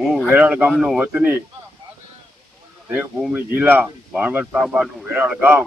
હું વેરાળ ગામનો વતની દેવભૂમિ જિલ્લા ભાણવડ તાબાનું વેરાળ ગામ.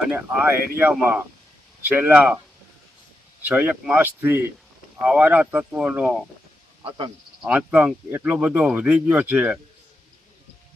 અને આ એરિયામાં છેલ્લા છ એક માસથી આવારા તત્વોનો આતંક આતંક એટલો બધો વધી ગયો છે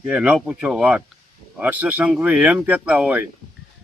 કે ન પૂછો વાત. હર્ષસંઘવી એમ કહેતા હોય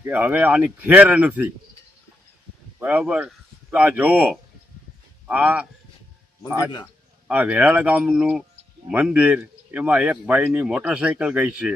કે હવે આની ખેર નથી. બરાબર? તો આ જુઓ આ આ વેરાળ ગામનું મંદિર, એમાં એક ભાઈની મોટરસાઇકલ ગઈ છે.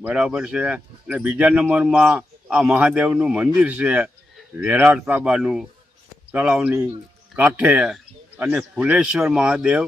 બરાબર છે? અને બીજા નંબરમાં આ મહાદેવનું મંદિર છે, વેરાળ તાબાનું તળાવની કાંઠે અને ફુલેશ્વર મહાદેવ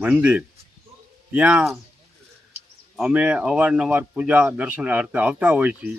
મંદિર. ત્યાં અમે અવારનવાર પૂજા દર્શન અર્થે આવતા હોઈએ છીએ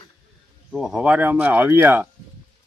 તો સવારે અમે આવ્યા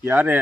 ત્યારે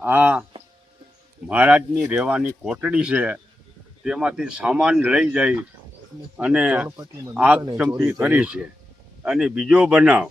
આ મહારાજની રહેવાની કોટડી છે તેમાંથી સામાન લઈ જઈ અને આગ ચંપી કરી છે. અને બીજો બનાવ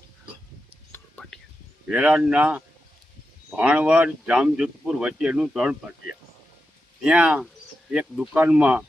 વેરાણના ભાણવડ જામજોધપુર વચ્ચેનું તળપટિયા. ત્યાં એક દુકાનમાં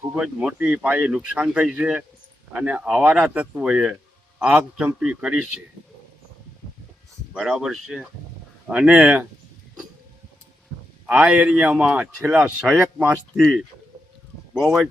ખૂબ જ મોટી પાયે નુકસાન થઈ છે અને આવારા તત્વોએ આગ ચંપી કરી છે. બરાબર છે? અને આ એરિયામાં છેલ્લા છએક માસથી બહુ જ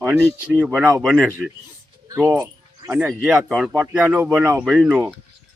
અનિચ્છનીય બનાવ બને છે. તો અને જે આ તણપાટિયાનો બનાવ બન્યો,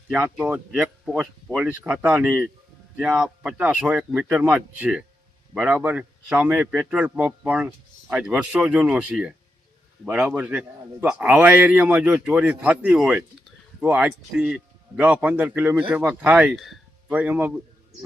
ત્યાં તો ચેકપોસ્ટ પોલીસ ખાતાની ત્યાં પચાસો એક મીટરમાં જ છે. બરાબર? સામે પેટ્રોલ પંપ પણ આજ વર્ષો જૂનો છે બરાબર છે? તો આવા એરિયામાં જો ચોરી થતી હોય, તો આજથી દસ પંદર કિલોમીટરમાં થાય, તો એમાં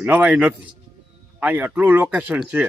નવાઈ નથી. અહીં આટલું લોકેશન છે.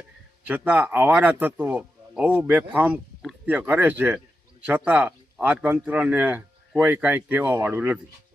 છતાં આવારા તત્વો આવું બેફામ કૃત્ય કરે છે છતાં આ તંત્રને કોઈ કાંઈ કહેવાવાળું નથી.